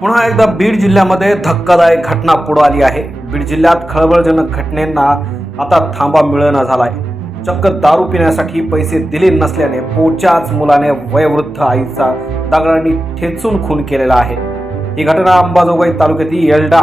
पुन्हा एकदा बीड जिल्ह्यामध्ये धक्कादायक घटना पुढे आली आहे. बीड जिल्ह्यात खळबळजनक घटनेंना आता थांबा मिळना झालाय. चक्क दारू पिण्यासाठी पैसे दिले नसल्याने पोटच्याच मुलाने वयोवृद्ध आईचा दगडांनी ठेचून खून केलेला आहे. ही घटना अंबाजोगाई तालुक्यातील येलडा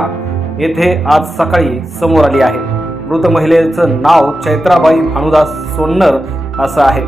येथे आज सकाळी समोर आली आहे. मृत महिलेचं नाव चैत्राबाई भानुदास सोन्नर असं आहे.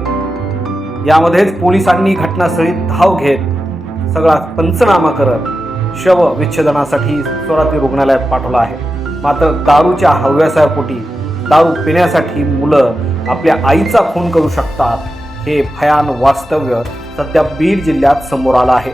यामध्येच पोलिसांनी घटनास्थळी धाव घेत सगळा पंचनामा करत शव विच्छेदनासाठी स्वराती रुग्णालयात पाठवला आहे. मात्र दारूच्या हव्यासापोटी दारू पिण्यासाठी मुलं आपल्या आईचा खून करू शकतात हे भयान वास्तव्य सध्या बीड जिल्ह्यात समोर आलं आहे.